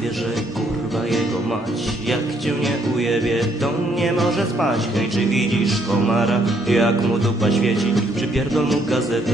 wie, że kurwa jego mać. Jak cię nie ujebie, to nie może spać. Hej, czy widzisz komara, jak mu dupa świeci? Przypierdol mu gazetą,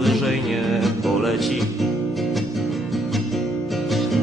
wyżej nie poleci.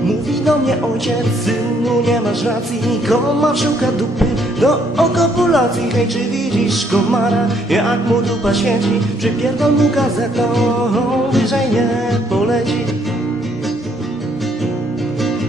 Mówi do mnie ojciec, synu nie masz racji. Komar szuka dupy do okopulacji Hej, czy widzisz komara, jak mu dupa świeci? Przypierdol mu gazetą,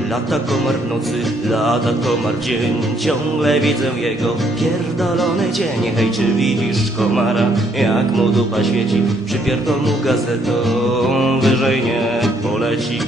Lata komar w nocy, lata komar dzień. Ciągle widzę jego pierdolony cień Hej, czy widzisz komara, jak mu dupa świeci? Przypierdol mu gazetą, wyżej nie poleci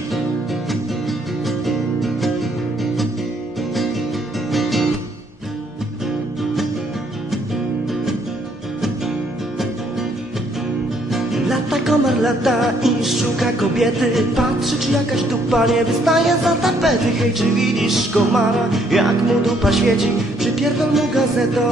Lata komar lata i szuka kobiety. Patrzy czy jakaś dupa nie wystaje za tapety. Hej, czy widzisz komara, jak mu dupa świeci? Przypierdol mu gazetą,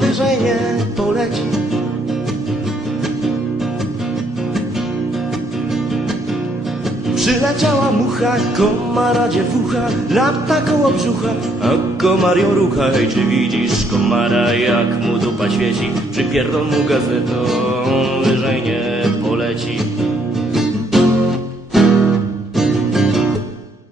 wyżej nie poleci. Przyleciała mucha, komara dziewucha Lata koło brzucha, a komar ją rucha Hej, czy widzisz komara, jak mu dupa świeci? Przypierdol mu gazetą, wyżej